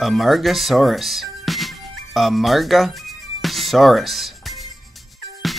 Amargasaurus. Amargasaurus.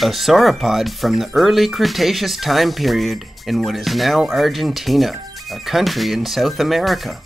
A sauropod from the early Cretaceous time period in what is now Argentina, a country in South America.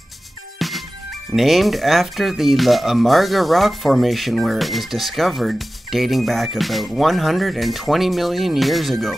Named after the La Amarga rock formation where it was discovered, dating back about 120 million years ago.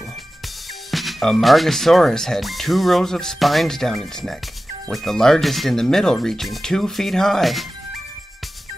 Amargasaurus had two rows of spines down its neck, with the largest in the middle reaching two feet high.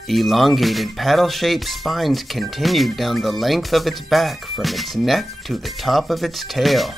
Elongated paddle shaped spines continued down the length of its back from its neck to the top of its tail.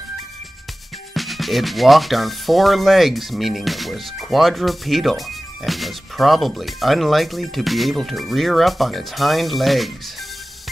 It walked on four legs, meaning it was quadrupedal and was probably unlikely to be able to rear up on its hind legs.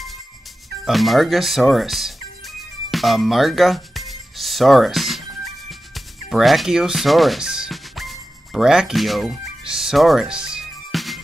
Amargasaurus. Amargasaurus. Brachiosaurus. Brachiosaurus.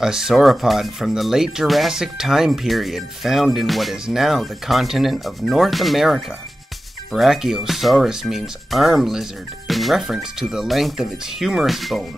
A sauropod from the late Jurassic time period found in what is now the continent of North America. Brachiosaurus means arm lizard in reference to the length of its humerus bone,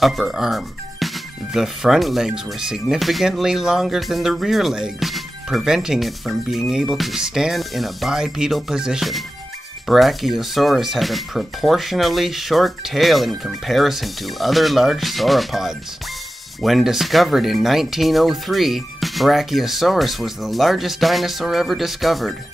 upper arm. The front legs were significantly longer than the rear legs, preventing it from being able to stand in a bipedal position. Brachiosaurus had a proportionally short tail in comparison to other large sauropods. When discovered in 1903, Brachiosaurus was the largest dinosaur ever discovered.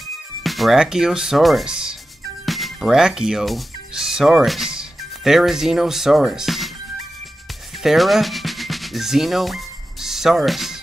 Brachiosaurus. Brachiosaurus. Therizinosaurus. Therizinosaurus.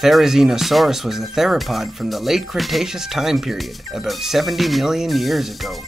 Therizinosaurus was a theropod from the late Cretaceous time period, about 70 million years ago.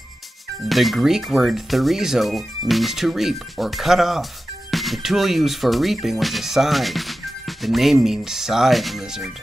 The Greek word therizo means to reap or cut off. The tool used for reaping was a scythe. The name means scythe lizard.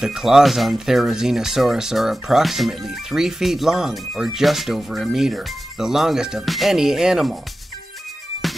The claws on Therizinosaurus are approximately 3 feet long, or just over a meter, the longest of any animal.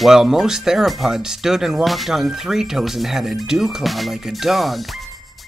While most theropods stood and walked on three toes and had a dew claw like a dog,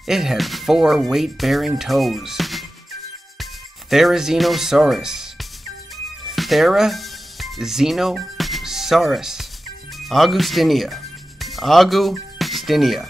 it had four weight bearing toes. Therizinosaurus. Therizinosaurus. Agustinia. Agustinia.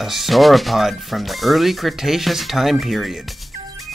A sauropod from the early Cretaceous time period.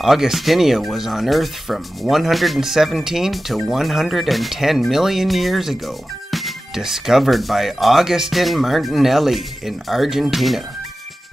Agustinia was on Earth from 117 to 110 million years ago. Discovered by Augustin Martinelli in Argentina.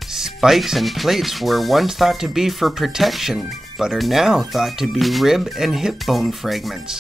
Spikes and plates were once thought to be for protection, but are now thought to be rib and hip bone fragments.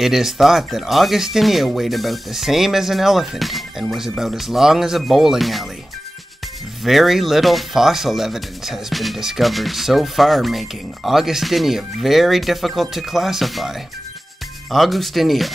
It is thought that Agustinia weighed about the same as an elephant and was about as long as a bowling alley. Very little fossil evidence has been discovered so far, making Agustinia very difficult to classify. Agustinia,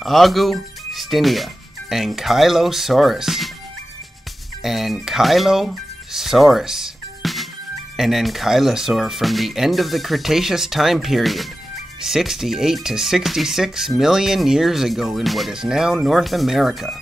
Agustinia, Ankylosaurus, Ankylosaurus, an ankylosaur from the end of the Cretaceous time period 68 to 66 million years ago in what is now North America.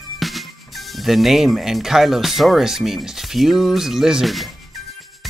The name Ankylosaurus means fused lizard.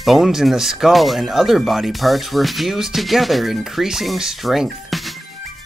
Bones in the skull and other body parts were fused together, increasing strength.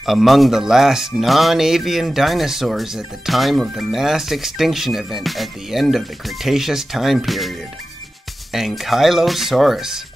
Among the last non avian dinosaurs at the time of the mass extinction event at the end of the Cretaceous time period. Ankylosaurus.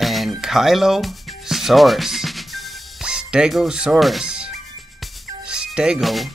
Ankylosaurus. Stegosaurus. Stegosaurus.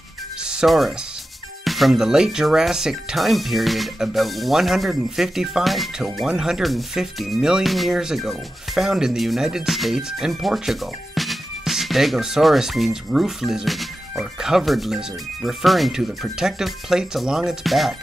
From the late Jurassic time period, about 155 to 150 million years ago, found in the United States and Portugal. Stegosaurus means roof lizard or covered lizard, referring to the protective plates along its back.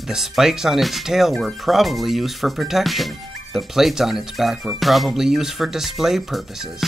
The spikes on its tail were probably used for protection. The plates on its back were probably used for display purposes.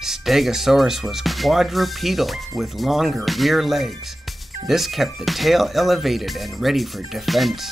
Stegosaurus was quadrupedal with longer rear legs. This kept the tail elevated and ready for defense.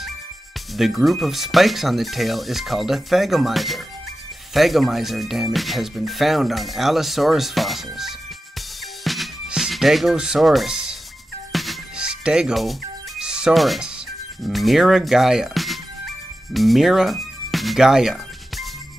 The group of spikes on the tail is called a thagomizer. Thagomizer damage has been found on Allosaurus fossils. Stegosaurus. Stegosaurus. Miragaia. Miragaia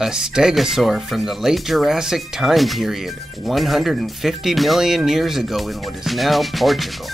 a stegosaur from the late Jurassic time period, 150 million years ago in what is now Portugal.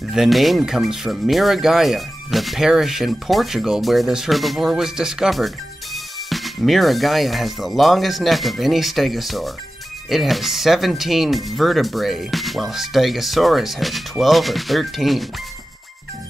The name comes from Miragaia, the parish in Portugal where this herbivore was discovered. Miragaia has the longest neck of any stegosaur. It has 17 vertebrae, while Stegosaurus has 12 or 13.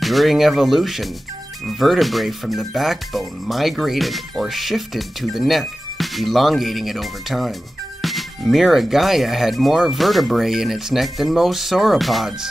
During evolution, vertebrae from the backbone migrated or shifted to the neck, elongating it over time. Miragaia had more vertebrae in its neck than most sauropods.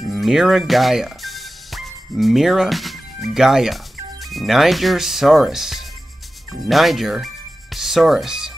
Miragaia. Miragaia. Nigersaurus. Niger. Saurus.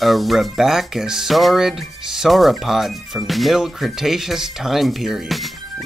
A Rebbachisaurid sauropod from the Middle Cretaceous time period,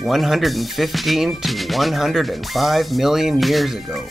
115 to 105 million years ago.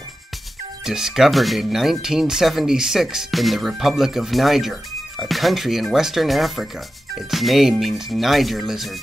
Discovered in 1976 in the Republic of Niger, a country in Western Africa. Its name means Niger lizard.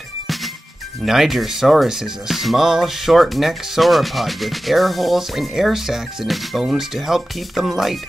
Nigersaurus is a small, short-necked sauropod with air holes and air sacs in its bones to help keep them light.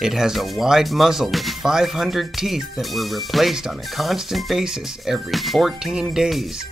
It has a wide muzzle with 500 teeth that were replaced on a constant basis every 14 days.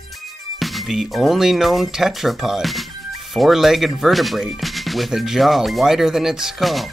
The only known tetrapod, four-legged vertebrate with a jaw wider than its skull.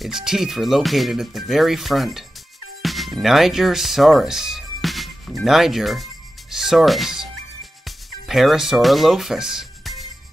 Its teeth were located at the very front. Nigersaurus. Niger Saurus. Parasaurolophus.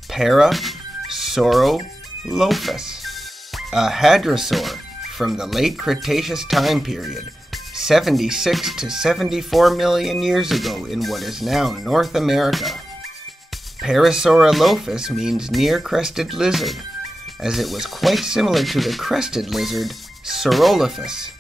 Parasaurolophus. A hadrosaur from the late Cretaceous time period, 76 to 74 million years ago in what is now North America. Parasaurolophus means near crested lizard, as it was quite similar to the crested lizard Saurolophus.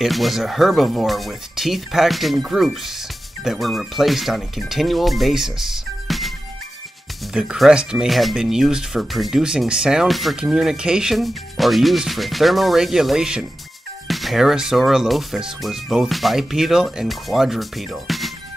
It was a herbivore with teeth packed in groups that were replaced on a continual basis. The crest may have been used for producing sound for communication or used for thermoregulation. Parasaurolophus was both bipedal and quadrupedal.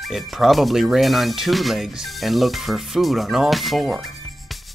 It probably ran on two legs and looked for food on all four.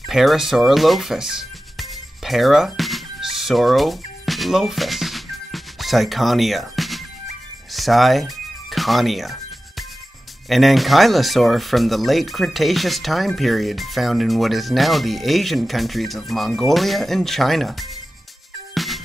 Parasaurolophus. Parasaurolophus. Saichania. Saichania. An ankylosaur from the late Cretaceous time period found in what is now the Asian countries of Mongolia and China.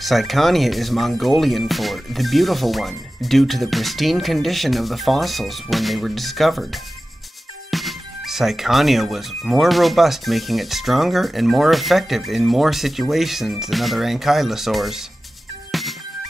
Saichania is Mongolian for the beautiful one due to the pristine condition of the fossils when they were discovered. Saichania was more robust, making it stronger and more effective in more situations than other ankylosaurs.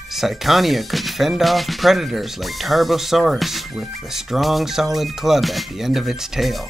Saichania could fend off predators like Tarbosaurus with the strong solid club at the end of its tail.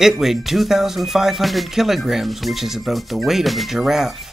It weighed 2,500 kilograms, which is about the weight of a giraffe.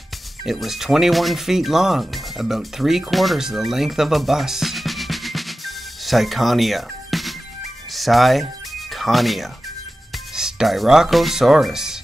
It was 21 feet long, about three quarters the length of a bus. Saichania. Saichania. Styracosaurus.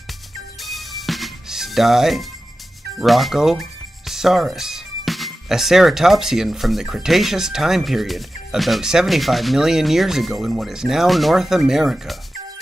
Styracosaurus a ceratopsian from the Cretaceous time period, about 75 million years ago in what is now North America.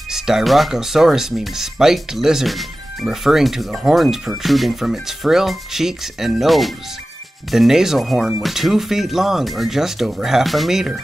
Styracosaurus means spiked lizard, referring to the horns protruding from its frill, cheeks, and nose. The nasal horn was 2 feet long or just over half a meter.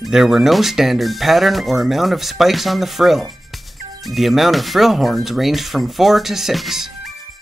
There were no standard pattern or amount of spikes on the frill. The amount of frill horns ranged from 4 to 6.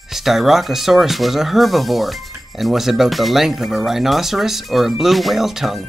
Styracosaurus was a herbivore and was about the length of a rhinoceros or a blue whale tongue.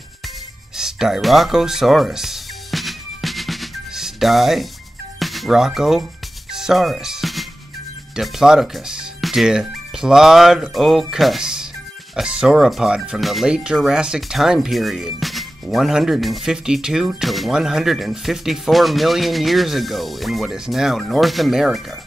Styracosaurus. Styracosaurus. Diplodocus. Diplodocus. A sauropod from the late Jurassic time period, 152 to 154 million years ago in what is now North America.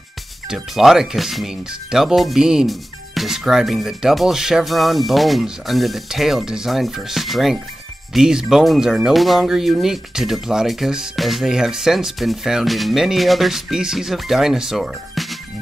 Diplodocus means double beam describing the double chevron bones under the tail designed for strength. These bones are no longer unique to Diplodocus as they have since been found in many other species of dinosaur.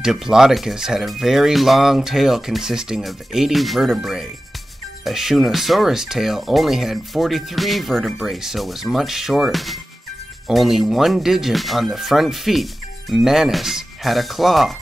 Diplodocus had a very long tail consisting of 80 vertebrae. A Shunosaurus tail only had 43 vertebrae so was much shorter. Only one digit on the front feet, Manus, had a claw.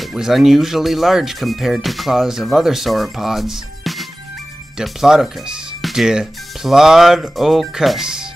It was unusually large compared to claws of other sauropods. Diplodocus. Diplodocus.